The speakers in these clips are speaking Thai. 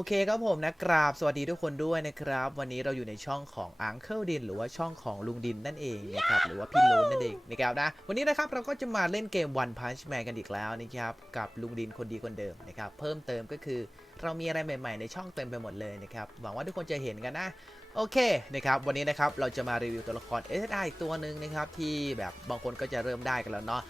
โอเคครับผมนะครับสวัสดีทุกคนด้วยนะครับ วันนี้เราอยู่ในช่องของ Uncle ดิน หรือว่าช่องของลุงดินนั่นเองนะครับหรือว่าพี่โลนนั่นเองนะครับนะวันนี้นะครับเราก็จะมาเล่นเกม One Punch Man กันอีกแล้วนะครับกับลุงดินคนดีคนเดิมนะครับเพิ่มเติมก็คือเรามีอะไรใหม่ๆในช่องเต็มไปหมดเลยนะครับหวังว่าทุกคนจะเห็นกันนะโอเคนะครับวันนี้นะครับเราจะมารีวิวตัวละคร SSI อีกตัวหนึ่งนะครับที่แบบบางคนก็จะเริ่มได้กันแล้วเนาะ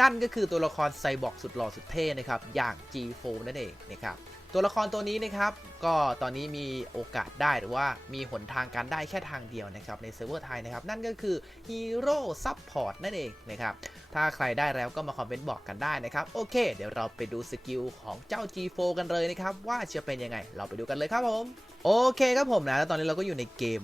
นั่นก็คือตัวละครไซบอร์กสุดหล่อสุดเท่นะครับอย่าง G4 นั่นเองนะครับ ตัวละครตัวนี้นะครับ ก็ตอนนี้มีโอกาสได้หรือว่ามีหนทางการได้แค่ทางเดียวนะครับ ในเซิร์ฟเวอร์ไทยนะครับ นั่นก็คือฮีโร่ซัพพอร์ตนั่นเองนะครับ ถ้าใครได้แล้วก็มาคอมเมนต์บอกกันได้นะครับ โอเค เดี๋ยวเราไปดูสกิลของเจ้า G4 กันเลยนะครับ ว่าจะเป็นยังไง เราไปดูกันเลยครับผมโอเคครับผมนะแล้วตอนนี้เราก็อยู่ในเกม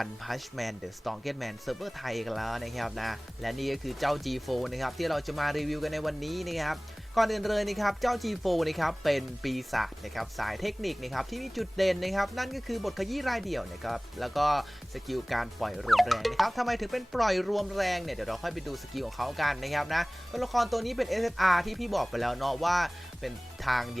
One Punch Man The Strongest Man เซิร์ฟเวอร์ไทยกันแล้วนะครับนะ และนี่ก็คือเจ้า G4 นะครับที่เราจะมารีวิวกันในวันนี้นะครับ ก่อนอื่นเลยนะครับเจ้า G4 นะครับเป็นปีศาจนะครับสายเทคนิคนะครับที่มีจุดเด่นนะครับนั่นก็คือบทขยี้รายเดี่ยวนะครับแล้วก็สกิลการปล่อยรวมแรงนะครับทำไมถึงเป็นปล่อยรวมแรงเนี่ยเดี๋ยวเราค่อยไปดูสกิลของเขากันนะครับนะตัวละครตัวนี้เป็น SSR ที่พี่บอกไปแล้วเนาะว่าเป็นทางเดี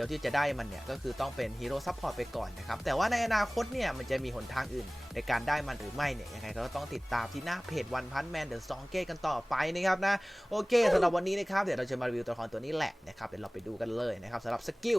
ยวที่จะได้มันเนี่ยก็คือต้องเป็นฮีโร่ซัพพอร์ตไปก่อนนะครับแต่ว่าในอนาคตเนี่ยมันจะมีหนทางอื่น ในการได้มันหรือไม่เนี่ยยังไงก็ต้องติดตามที่หน้าเพจ One Punch Man The Strong Gate กันต่อไปนะครับนะโอเคสำหรับวันนี้นะครับเดี๋ยวเราจะมารีวิวตัวละครตัวนี้แหละนะครับเดี๋ยวเราไปดูกันเลยนะครับสำหรับสกิล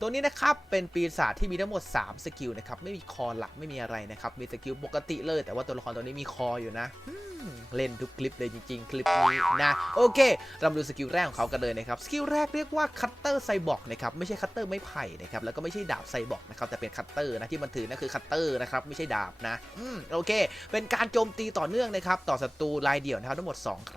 ตัวนี้นะครับเป็นปีศาจที่มีทั้งหมด 3 สกิลนะครับไม่มีคอหลักไม่มีอะไรนะครับมีสกิลปกติเลย แต่ว่าตัวละครตัวนี้มีคออยู่นะอืมเล่นทุกคลิปเลยจริงๆ คลิปนี้นะโอเค เรามาดูสกิลแรกของเขากันเลยนะครับ สกิลแรกเรียกว่าคัตเตอร์ไซบอร์กนะครับไม่ใช่คัตเตอร์ไม้ไผ่นะครับแล้วก็ไม่ใช่ดาบไซบอร์กนะครับแต่เป็นคัตเตอร์นะที่มันถือนั่นคือคัตเตอร์นะครับไม่ใช่ดาบนะอืมโอเค เป็นการโจมตีต่อเนื่องนะครับต่อศัตรูรายเดี่ยวนะครับทั้งหมด 2 ค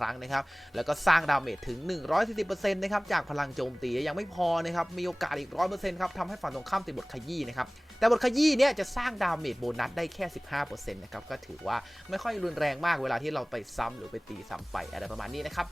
รั้งนะครับแล้วก็สร้างดาเมจถึง 140%นะครับจากพลังโจมตียังไม่พอนะครับมีโอกาสอีก 100%ครับทำให้ฝั่งตรงข้ามติดบทขยี้นะครับแต่บทขยี้เนี่ยจะสร้างดาเมจโบนัสได้แค่ 15%นะครับก็ถือว่าไม่ค่อยรุนแรงมากเวลาที่เราไปซ้ำหรือไปตีซ้ำไปอะไรประมาณนี้นะครับ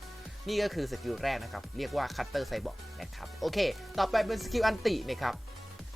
นี่ก็คือสกิลแรกนะครับ เรียกว่าคัตเตอร์ไซบอร์กนะครับ โอเค ต่อไปเป็นสกิลอันตินะครับ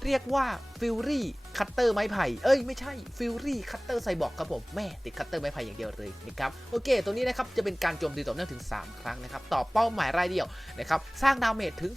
เรียกว่าฟิลรี่ คัตเตอร์ไม้ไผ่ เอ้ยไม่ใช่ฟิลรี่คัตเตอร์ไซบอร์กครับผมแม่ติดคัตเตอร์ไม้ไผ่อย่างเดียวเลยนะครับโอเค ตัวนี้นะครับจะเป็นการโจมตีต่อเนื่องถึง 3 ครั้งนะครับต่อเป้าหมายรายเดียวนะครับสร้างดาเมจถึง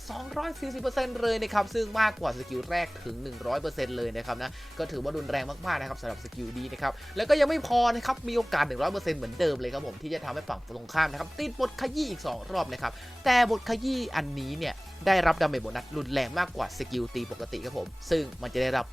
240%เลยนะครับซึ่งมากกว่าสกิลแรกถึง 100%เลยนะครับนะก็ถือว่ารุนแรงมากๆนะครับสำหรับสกิลดีนะครับแล้วก็ยังไม่พอนะครับมีโอกาส 100%เหมือนเดิมเลยครับผมที่จะทำให้ฝั่งตรงข้ามนะครับติดบทขยี้อีก 2 รอบนะครับแต่บทขยี้อันนี้เนี่ยได้รับดาเมจโบนัสรุนแรงมากกว่าสกิลตีปกติครับผมซึ่งมันจะได้รับ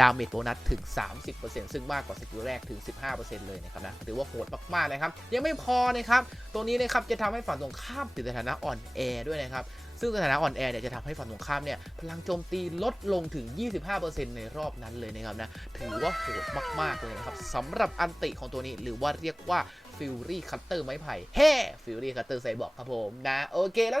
ดาเมจโบนัสถึง 30%ซึ่งมากกว่าสกิลแรกถึง 15%เลยนะครับนะถือว่าโหดมากๆนะครับ ยังไม่พอนะครับ ตัวนี้นะครับจะทำให้ฝั่งตรงข้ามติดสถานะอ่อนแอด้วยนะครับ ซึ่งสถานะอ่อนแอเนี่ยจะทำให้ฝั่งตรงข้ามเนี่ยพลังโจมตีลดลงถึง 25%ในรอบนั้นเลยนะครับนะถือว่าโหดมากๆเลยนะครับสำหรับอันติของตัวนี้หรือว่าเรียกว่าฟิลรี่คัตเตอร์ไม้ไผ่เฮ้ฟิลรี่คัตเตอร์ไซบอร์กครับผมนะโอเค แล้ว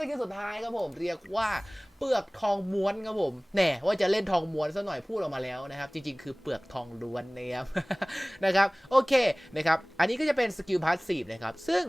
สกิลสุดท้ายครับผม เรียกว่าเปลือกทองม้วนครับผมแหน่ว่าจะเล่นทองม้วนซะหน่อยพูดออกมาแล้วนะครับ จริง ๆ คือเปลือกทองล้วนนะครับนะครับโอเคนะครับอันนี้ก็จะเป็นสกิลพาสซีฟนะครับซึ่ง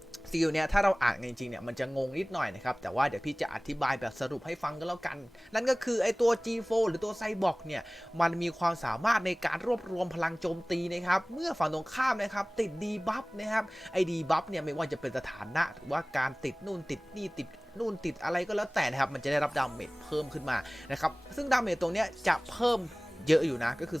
สกิลเนี้ยถ้าเราอ่านจริงๆเนี่ยมันจะงงนิดหน่อยนะครับแต่ว่าเดี๋ยวพี่จะอธิบายแบบสรุปให้ฟังกันแล้วกัน นั่นก็คือไอตัว G4 หรือตัวไซบอร์กเนี่ยมันมีความสามารถในการรวบรวมพลังโจมตีนะครับเมื่อฝั่งตรงข้ามนะครับติดดีบัฟนะครับไอดีบัฟเนี่ยไม่ว่าจะเป็นสถานะหรือว่าการติดนู่นติดนี่ติดนู่นติดอะไรก็แล้วแต่นะครับมันจะได้รับดาเมจเพิ่มขึ้นมานะครับซึ่งดาเมจตรงเนี้ยจะเพิ่มเยอะอยู่นะก็คือ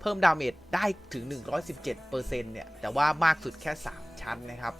เพิ่มดาเมจได้ถึง 117%เนี่ยแต่ว่ามากสุดแค่ 3 ชั้นนะครับ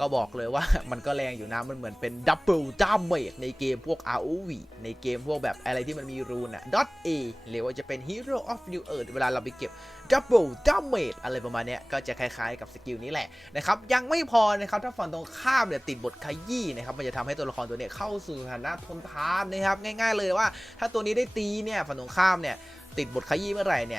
ก็บอกเลยว่ามันก็แรงอยู่นะ มันเหมือนเป็นดับเบิลดาเมจในเกมพวก ROV ในเกมพวกแบบอะไรที่มันมีรูนอะ dot A หรือว่าจะเป็น Hero of New Earth เวลาเราไปเก็บ Double Damage อะไรประมาณเนี้ยก็จะคล้ายๆกับสกิลนี้แหละนะครับยังไม่พอนะครับถ้าฝั่งตรงข้ามเนี่ยติดบทขยี้นะครับมันจะทำให้ตัวละครตัวเนี้ยเข้าสู่สถานะทนทานนะครับง่าย ๆ เลยว่า ถ้าตัวนี้ได้ตีเนี่ยฝั่งตรงข้ามเนี่ย ติดบทขยี้เมื่อไหร่เนี่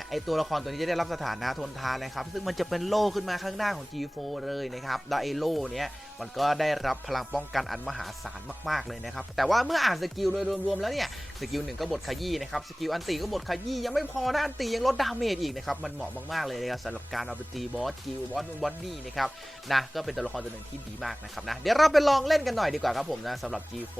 ยไอตัวละครตัวนี้จะได้รับสถานะทนทานนะครับ ซึ่งมันจะเป็นโล่ขึ้นมาข้างหน้าของ G4 เลยนะครับแล้วไอโล่เนี้ยมันก็ได้รับพลังป้องกันอันมหาศาลมากๆเลยนะครับ แต่ว่าเมื่ออ่านสกิลโดยรวมๆแล้วเนี่ยสกิลหนึ่งก็บทขยี้นะครับสกิลอันตีก็บทขยี้ยังไม่พอนะอันตียังลดดาเมจอีกนะครับมันเหมาะมากๆเลยนะครับสำหรับการเอาไปตีบอสกิลบอสนู่นบอสนี่นะครับนะก็เป็นตัวละครตัวหนึ่งที่ดีมากนะครับนะเดี๋ยวเราไปลองเล่นกันหน่อยดีกว่าครับผมนะสำหรับ G4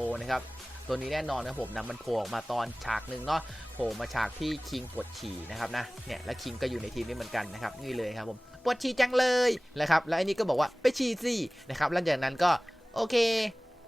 นะครับ ตัวนี้แน่นอนนะผมนะมันโผล่ออกมาตอนฉากหนึ่งเนาะโผล่มาฉากที่คิงปวดฉี่นะครับนะเนี่ยแล้วคิงก็อยู่ในทีมนี้เหมือนกันนะครับนี่เลยครับผมปวดฉี่จังเลยนะครับแล้วไอ้นี่ก็บอกว่าไปฉี่สินะครับหลังจากนั้นก็โอเค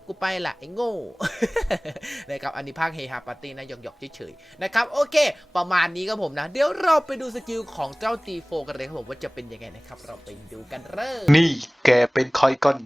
กูไปละไอ้โง่นะครับอันนี้ภาคเฮฮาปาร์ตี้นะหยอกๆเฉยๆนะครับโอเค ประมาณนี้ครับผมนะ เดี๋ยวเราไปดูสกิลของเจ้า G4 กันเลยครับผมว่าจะเป็นยังไงนะครับ เราไปดูกันเริ่มนี่แกเป็นใครกัน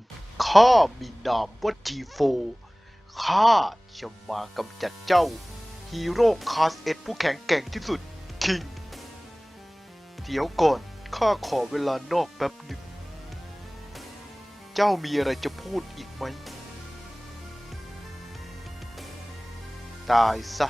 ข้ามีนามว่า G4 ข้าจะมากำจัดเจ้าฮีโร่คาสเอ็ดผู้แข็งแกร่งที่สุด คิง เดี๋ยวก่อนข้าขอเวลานอกแป๊บหนึ่ง เจ้ามีอะไรจะพูดอีกไหม ตายซะ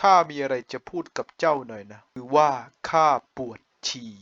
ข้ามีอะไรจะพูดกับเจ้าหน่อยนะ คือว่าข้าปวดฉี่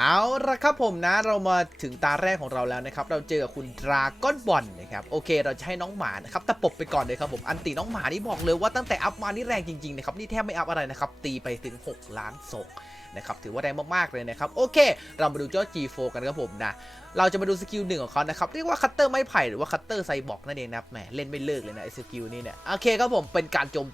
เอาละครับผมนะเรามาถึงตาแรกของเราแล้วนะครับ เราเจอกับคุณดราก้อนบอลนะครับโอเค เราจะให้น้องหมานะครับตะปบไปก่อนเลยครับผมอันตีน้องหมานี่บอกเลยว่าตั้งแต่อัพมานี่แรงจริงๆนะครับนี่แทบไม่อัพอะไรนะครับตีไปถึง 6 ล้านศก นะครับถือว่าแรงมากๆเลยนะครับโอเค เรามาดูเจ้า G4 กันครับผมนะเราจะมาดูสกิลหนึ่งของเขานะครับเรียกว่าคัตเตอร์ไม้ไผ่หรือว่าคัตเตอร์ไซบอร์กนั่นเองนะครับแหมเล่นไม่เลิกเลยนะไอ้สกิลนี้เนี่ยโอเคครับผมเป็นการโจม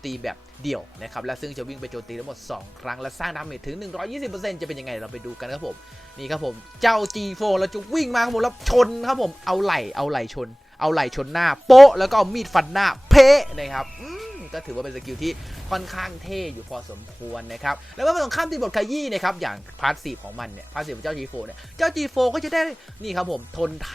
ตีแบบเดี่ยวนะครับและซึ่งจะวิ่งไปโจมตีทั้งหมด 2 ครั้งและสร้างดาเมจถึง 120%จะเป็นยังไงเราไปดูกันครับผมนี่ครับผมเจ้า G4 เราจะวิ่งมาครับผมแล้วชนครับผมเอาไหล่เอาไหล่ชน เอาไหล่ชนหน้าโป๊ะแล้วก็เอามีดฟันหน้าเพะนะครับอื ก็ถือว่าเป็นสกิลที่ค่อนข้างเท่อยู่พอสมควรนะครับแล้วเมื่อมันข้ามตีบทขยี้นะครับอย่างพาร์ทสีของมันเนี่ยพาร์ทสีของเจ้า G4 เนี่ยเจ้า G4 ก็จะได้นี่ครับผมทนท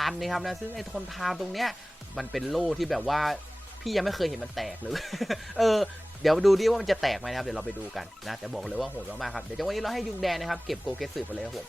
านนะครับนะซึ่งไอ้ทนทานตรงเนี้ยมันเป็นโล่ที่แบบว่าพี่ยังไม่เคยเห็นมันแตกเลยเออเดี๋ยวดูดิว่ามันจะแตกไหมนะครับเดี๋ยวเราไปดูกันนะแต่บอกเลยว่าโหดมากๆครับเดี๋ยวจังหวะนี้เราให้ยุงแดงนะครับเก็บโกเกสึไปเลยครับผม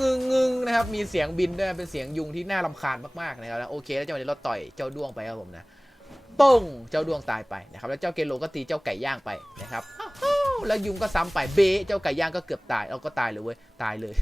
งึงงึงนะครับมีเสียงบินด้วยเป็นเสียงยุงที่น่ารำคาญมากๆนะครับโอเคแล้วจังหวะนี้เราต่อยเจ้าด้วงไปครับผมนะ ป้งเจ้าดวงตายไปนะครับแล้วเจ้าเกโลก็ตีเจ้าไก่ย่างไปนะครับแล้วยุงก็ซ้ำไปเบะเจ้าไก่ย่างก็เกือบตายเอาก็ตายเลยเว้ยตายเลย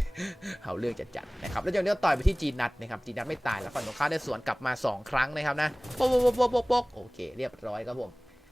เอาเรื่องจัดๆนะครับแล้วจังหวะนี้เราต่อยไปที่จีนัทนะครับจีนัทไม่ตายแล้วฝั่งตรงข้ามได้สวนกลับมา 2 ครั้งนะครับนะโป๊กโป๊กโป๊กโป๊กโป๊กโอเค เรียบร้อยครับผม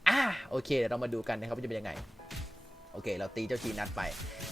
อ่าโอเคเดี๋ยวเรามาดูกันนะครับว่าจะเป็นยังไงโอเค เราตีเจ้าจีนัทไป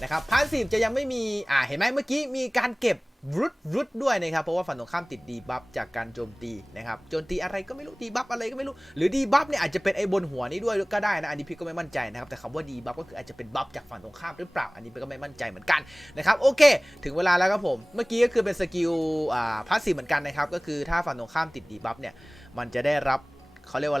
นะครับพาสซีฟจะยังไม่มีอ่าเห็นไหมเมื่อกี้มีการเก็บ รุดรุดด้วยนะครับ เพราะว่าฝั่งตรงข้ามติดดีบัฟจากการโจมตีนะครับโจมตีอะไรก็ไม่รู้ดีบัฟอะไรก็ไม่รู้ หรือดีบัฟเนี่ยอาจจะเป็นไอ้บนหัวนี้ด้วยก็ได้นะ อันนี้พี่ก็ไม่มั่นใจนะครับ แต่คำว่าดีบัฟก็คืออาจจะเป็นบัฟจากฝั่งตรงข้ามหรือเปล่า อันนี้พี่ก็ไม่มั่นใจเหมือนกันนะครับ โอเค ถึงเวลาแล้วครับผม เมื่อกี้ก็คือเป็นสกิลอ่าพาสซีฟเหมือนกันนะครับ ก็คือถ้าฝั่งตรงข้ามติดดีบัฟเนี่ย มันจะได้รับเขาเรียกว่าอ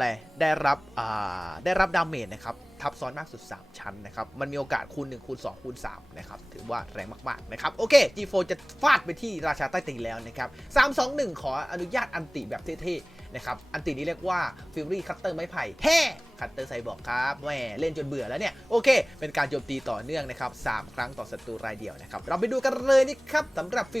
ะไร ได้รับอ่าได้รับดาเมจนะครับ ทับซ้อนมากสุด 3 ชั้นนะครับ มันมีโอกาสคูณ1คูณ2คูณ3นะครับ ถือว่าแรงมาก ๆ นะครับ โอเค G4 จะฟาดไปที่ราชาใต้ตีแล้วนะครับ 3 2 1 ขออนุญาตอันติแบบเท่ๆนะครับ อันตินี้เรียกว่าฟิลลี่คัตเตอร์ไม้ไผ่แฮ่คัตเตอร์ไซบอกครับแหมเล่นจนเบื่อแล้วเนี่ย โอเค เป็นการโจมตีต่อเนื่องนะครับ 3 ครั้งต่อศัตรูรายเดียวนะครับ เราไปดูกันเลยนะครับสำหรับฟิ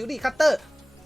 ลลี่คัตเตอร์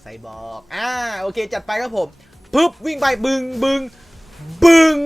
ไซบอกอ่าโอเค จัดไปครับผมปึ๊บวิ่งไปบึงบึง บึง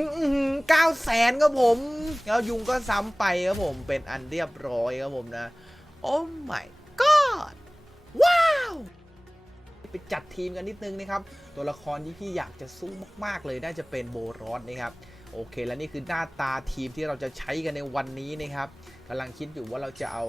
เก้าแสนครับผม แล้วยุงก็ซ้ำไปครับผม เป็นอันเรียบร้อยครับผมนะ โอ้ my god ว้าว ไปจัดทีมกันนิดนึงนะครับ ตัวละครที่พี่อยากจะสู้มาก ๆ เลยน่าจะเป็นโบรอสนะครับ โอเค แล้วนี่คือหน้าตาทีมที่เราจะใช้กันในวันนี้นะครับกำลังคิดอยู่ว่าเราจะเอา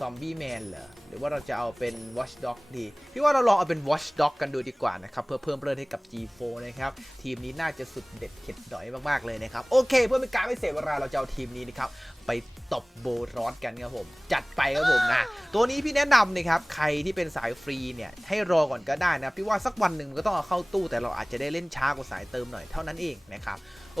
ซอมบี้แมนเหรอ หรือว่าเราจะเอาเป็น Watchdog ดี พี่ว่าเราลองเอาเป็น Watchdog กันดูดีกว่านะครับ เพื่อเพิ่มเลือดให้กับ G4 นะครับ ทีมนี้น่าจะสุดเด็ดเข็ดดอยมากๆเลยนะครับ โอเค เพื่อเป็นการไม่เสียเวลาเราจะเอาทีมนี้นะครับ ไป ตบโบรอสกันครับผม จัดไปครับผมนะ ตัวนี้พี่แนะนำนะครับ ใครที่เป็นสายฟรีเนี่ย ให้รอก่อนก็ได้นะ พี่ว่าสักวันหนึ่งมันก็ต้องเอาเข้าตู้ แต่เราอาจจะได้เล่นช้ากว่าสายเติมหน่อยเท่านั้นเองนะครับโ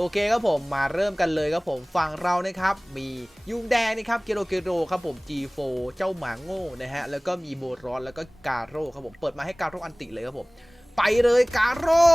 อเคครับผมมาเริ่มกันเลยครับผมฝั่งเรานะครับ มียุงแดงนะครับเกโรเกโรครับผม G4 เจ้าหมาโง่นะฮะแล้วก็มีโบรอนแล้วก็การโร่ครับผมเปิดมาให้การโร่อันติเลยครับผมไปเลยการโร่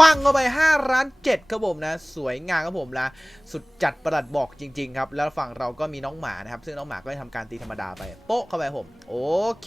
ปังเข้าไป5ร้าน7ครับผมนะ สวยงามครับผมนะสุดจัดประหลัดบอกจริง ๆ ครับ แล้วฝั่งเราก็มีน้องหมานะครับ ซึ่งน้องหมาก็ทำการตีธรรมดาไปโป๊ะเข้าไปผม โอเค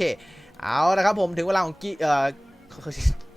เอาละครับผมถึงเวลาของกีเอ่อ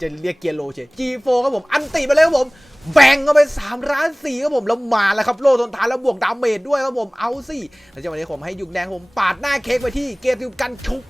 จะเรียกเกียร์โลเฉย G4 ครับผม อันติไปเลยครับผม แบ่งเข้าไป3ล้าน4ครับผม แล้วมาแล้วครับโลทนทานแล้วบวกดาเมจด้วยครับผม เอาสิแล้วจังหวะนี้ผมให้ยุงแดงผมปาดหน้าเค้กไปที่เกติวกันชุบ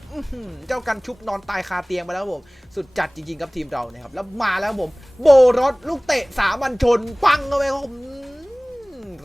เจ้ากันชุบนอนตายคาเตียงไปแล้วครับผม สุดจัดจริงๆครับทีมเรานะครับ แล้วมาแล้วผม โบรถลูกเตะสามัญชนปังเข้าไปครับผม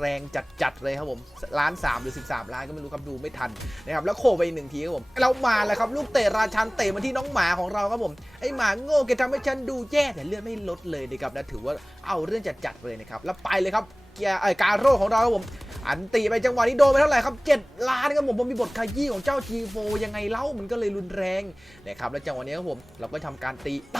แรงจัดๆเลยครับผมล้านสามหรือ 13 ล้านก็ไม่รู้ครับดูไม่ทันนะครับแล้วโคไปอีกหนึ่งทีครับผมเรามาแล้วครับลูกเตะราชันเตะมาที่น้องหมาของเราครับผมไอหมาโง่แกทำให้ฉันดูแย่แต่เลือดไม่ลดเลยนะครับนะถือว่าเอาเรื่องจัดๆเลยนะครับแล้วไปเลยครับ เกียร์ไอการโร่ของเราครับผมอันตีไปจังหวะนี้โดนไปเท่าไหร่ครับ 7 ล้านครับผมผมมีบทขยี้ของเจ้า G4 ยังไงเล่ามันก็เลยรุนแรงนะครับแล้วจังหวะนี้ครับผมเราก็ทำการตีธ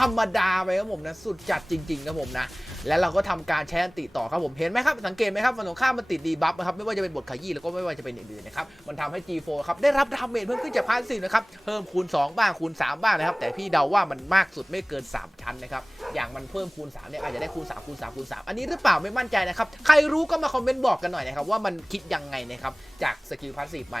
รรมดาไปครับผมนะสุดจัดจริงๆครับผมนะแล้วเราก็ทำการใช้อันติต่อครับผมเห็นไหมครับสังเกตไหมครับฝั่งตรงข้ามมันติดดีบัฟนะครับไม่ว่าจะเป็นบทขยี้แล้วก็ไม่ว่าจะเป็นอื่นๆนะครับมันทำให้ G4 ครับได้รับดาเมจเพิ่มขึ้นจากพาสซีฟนะครับเพิ่มคูณ 2 บ้างคูณ 3 บ้างนะครับแต่พี่เดาว่ามันมากสุดไม่เกิน 3 ชั้นนะครับอย่างมันเพิ่มคูณ3เนี่ยอาจจะได้คูณ3คูณ3คูณ3อันนี้หรือเปล่าไม่มั่นใจนะครับใครรู้ก็มาคอมเมนต์บอกกันหน่อยนะครับว่ามันคิดยังไงนะครับจากสกิลพาสซีฟมั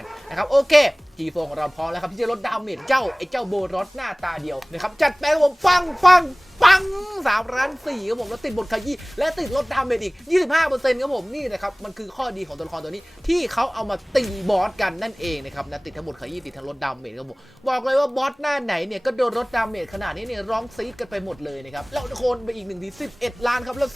นนะครับโอเค G4 ของเราพร้อมแล้วครับที่จะลดดาเมจเจ้าไอ้เจ้าโบรสหน้าตาเดียวนะครับจัดไปครับผมปังปังปังสามล้านสี่ครับผมแล้วติดบทขยี้และติดลดดาเมจอีก 25%ครับผมนี่นะครับมันคือข้อดีของตัวละครตัวนี้ที่เขาเอามาตีบอสกันนั่นเองนะครับนะติดทั้งบทขยี้ติดทั้งลดดาเมจครับผมบอกเลยว่าบอสหน้าไหนเนี่ยก็โดนลดดาเมจขนาดนี้เนี่ยร้องซีดกันไปหมดเลยนะครับแล้วโคนไปอีกหนึ่งที11 ล้านครับแล้ว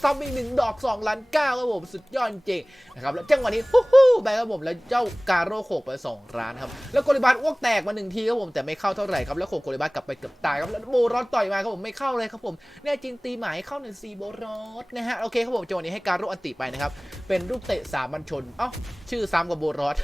ซ้ำอีกหนึ่งดอก2ล้าน9ครับผมสุดยอดจริงนะครับแล้วจังหวะนี้ฮู้ฮู้ไปครับผมแล้วเจ้าการโรโขกไปสองล้านครับแล้วโกลิบาลอ้วกแตกมาหนึ่งทีครับผมแต่ไม่เข้าเท่าไหร่ครับแล้วโขกโกลิบาลกลับไปเกือบตายครับแล้วโบรอสต่อยมาครับผมไม่เข้าเลยครับผมเนี่ยจริงตีหมายเข้าหนึ่งซีโบรอสนะฮะโอเคครับผมจังหวะนี้ให้การโรอันติไปนะครับเป็นลูกเตะสามัญชนเอ้าชื่อซ้ำกับโบรอส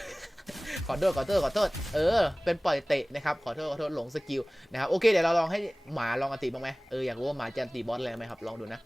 ขอโทษขอโทษขอโทษเออ เป็นปล่อยเตะนะครับ ขอโทษขอโทษหลงสกิลนะครับโอเคเดี๋ยวเราลองให้หมาลองอันติบ้างไหมเอออยากรู้ว่าหมาจะอันติบอสอะไรไหมครับลองดูนะ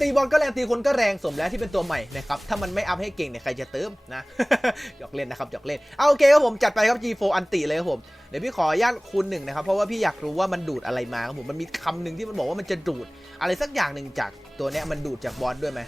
ตีบอลก็แรงตีคนก็แรงสมแล้วที่เป็นตัวใหม่นะครับถ้ามันไม่อัพให้เก่งเนี่ยใครจะเติมนะหยอกเล่นนะครับหยอกเล่นเอาโอเคครับผมจัดไปครับ G4 อันติเลยครับผมเดี๋ยวพี่ขออนุญาตคูณหนึ่งนะครับเพราะว่าพี่อยากรู้ว่ามันดูดอะไรมาครับผมมันมีคำหนึ่งที่มันบอกว่ามันจะดูด อะไรสักอย่างหนึ่งจากตัวเนี้ยมันดูดจากบอลด้วยไหม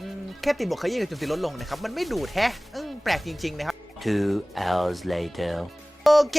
อืมแค่ติดบวกขยี้กับโจมตีลดลงนะครับมันไม่ดูดแฮะอืมแปลกจริงๆนะครับ Two hours later. โอเค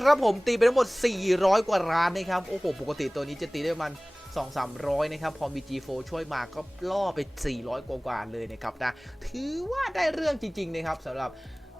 ครับผมตีไปทั้งหมด 400 กว่าล้านนะครับ โอ้โห ปกติตัวนี้จะตีได้ประมาณ 2 300 นะครับ พอมี G4 ช่วยมาก็ล่อไป 400 กว่าๆเลยนะครับนะ ถือว่าได้เรื่องจริง ๆ นะครับสำหรับ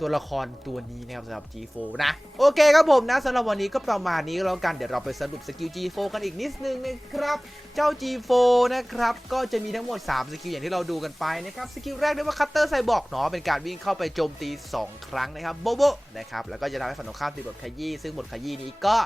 ตัวละครตัวนี้นะครับสำหรับ G4 นะ โอเคครับผมนะสำหรับวันนี้ก็ประมาณนี้แล้วกันเดี๋ยวเราไปสรุปสกิล G4 กันอีกนิดนึงนะครับ เจ้า G4 นะครับ ก็จะมีทั้งหมด 3 สกิลอย่างที่เราดูกันไปนะครับ สกิลแรกเรียกว่าคัตเตอร์ไซบอร์กเนาะเป็นการวิ่งเข้าไปโจมตี 2 ครั้งนะครับโบโบนะครับแล้วก็จะทำให้ฝั่งตรงข้ามตีบทขยี้ซึ่งบทขยี้นี้ก็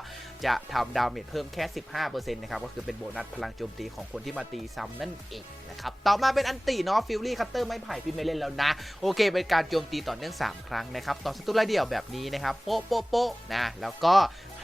จะทำดาเมจเพิ่มแค่ 15%นะครับก็คือเป็นโบนัสพลังโจมตีของคนที่มาตีซ้ำนั่นเองนะครับต่อมาเป็นอันติเนาะฟิลลี่คัตเตอร์ไม้ไผ่พี่ไม่เล่นแล้วนะโอเค เป็นการโจมตีต่อเนื่อง3ครั้งนะครับต่อศัตรูรายเดี่ยวแบบนี้นะครับโป๊ะโป๊ะโป๊ะนะแล้วก็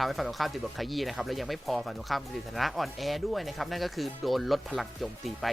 ทำให้ฝั่งตรงข้ามติดบทขยี้นะครับ แล้วยังไม่พอฝั่งตรงข้ามติดฐานะอ่อนแอด้วยนะครับ นั่นก็คือโดนลดพลังโจมตีไป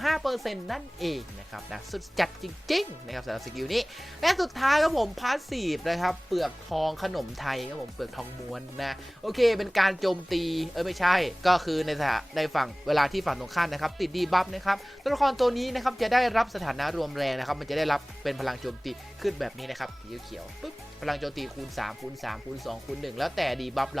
25%นั่นเองนะครับนะสุดจัดจริงๆนะครับสำหรับสกิลนี้ และสุดท้ายครับผมพาสซีฟนะครับเปลือกทองขนมไทยครับผมเปลือกทองม้วนนะโอเค เป็นการโจมตีเออไม่ใช่ ก็คือในสถาในฝั่งเวลาที่ฝั่งตรงข้ามนะครับติดดีบัฟนะครับตัวละครตัวนี้นะครับจะได้รับสถานะรวมแรงนะครับมันจะได้รับเป็นพลังโจมตีขึ้นแบบนี้นะครับสีเขียวปุ๊บพลังโจมตีคูณ3คูณ3คูณ2คูณ1แล้วแต่ดีบัฟเ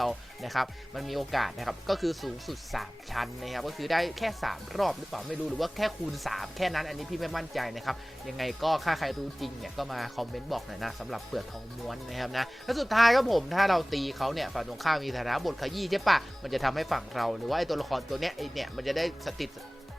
รานะครับมันมีโอกาสนะครับก็คือสูงสุด 3 ชั้นนะครับก็คือได้แค่ 3 รอบหรือเปล่าไม่รู้หรือว่าแค่คูณ 3 แค่นั้นอันนี้พี่ไม่มั่นใจนะครับยังไงก็ถ้าใครรู้จริงเนี่ยก็มาคอมเมนต์บอกหน่อยนะสำหรับเปลือกทองม้วนนะครับนะแล้วสุดท้ายครับผมถ้าเราตีเขาเนี่ยฝั่งตรงข้ามมีฐานะบทขยี้ใช่ปะมันจะทำให้ฝั่งเรา หรือว่าไอตัวละครตัวเนี้ยไอเนี่ยมันจะได้สติด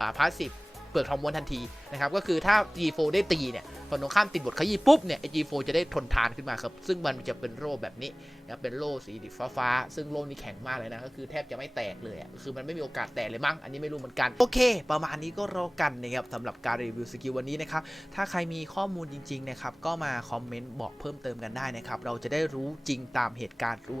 อ่าพาสซีฟเปลือกทองม้วนทันทีนะครับก็คือถ้า G4 ได้ตีเนี่ย ฝั่งตรงข้ามติดบทขยี้ปุ๊บเนี่ยไอ G4 จะได้ทนทานขึ้นมาครับ ซึ่งมันจะเป็นโร่แบบนี้นะเป็นโล่สีฟ้าฟ้า ซึ่งโล่นี้แข็งมากเลยนะ ก็คือแทบจะไม่แตกเลยคือมันไม่มีโอกาสแตกเลยมั้ง อันนี้ไม่รู้เหมือนกัน โอเค ประมาณนี้ก็รอกันนะครับสำหรับการรีวิวสกิลวันนี้นะครับ ถ้าใครมีข้อมูลจริง ๆ นะครับ ก็มาคอมเมนต์บอกเพิ่มเติมกันได้นะครับ เราจะได้รู้จริงตามเหตุการณ์รู้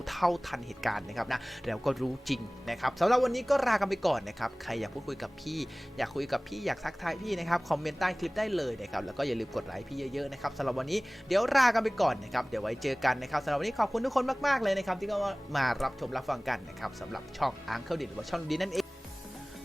เท่าทันเหตุการณ์นะครับนะแล้วก็รู้จริงนะครับสำหรับวันนี้ก็ลากันไปก่อนนะครับใครอยากพูดคุยกับพี่ อยากคุยกับพี่อยากทักทายพี่นะครับคอมเมนต์ใต้คลิปได้เลยนะครับแล้วก็อย่าลืมกดไลค์พี่เยอะๆนะครับสำหรับวันนี้เดี๋ยวลากันไปก่อนนะครับเดี๋ยวไว้เจอกันนะครับสำหรับวันนี้ขอบคุณทุกคนมากๆเลยนะครับที่ก็มารับชมรับฟังกันนะครับสำหรับช่องอังเคิลดิหรือว่าช่องดีนั่นเอง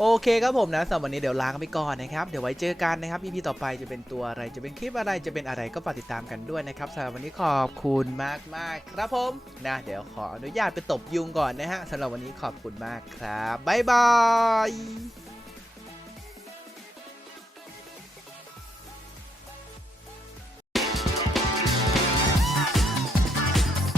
โอเคครับผมนะสำหรับวันนี้เดี๋ยวลากันไปก่อนนะครับ เดี๋ยวไว้เจอกันนะครับ EP ต่อไปจะเป็นตัวอะไรจะเป็นคลิปอะไรจะเป็นอะไรก็ฝากติดตามกันด้วยนะครับสำหรับวันนี้ขอบคุณมากมากๆครับผมนะเดี๋ยวขออนุญาตไปตบยุงก่อนนะฮะสำหรับวันนี้ขอบคุณมากครับบ๊ายบาย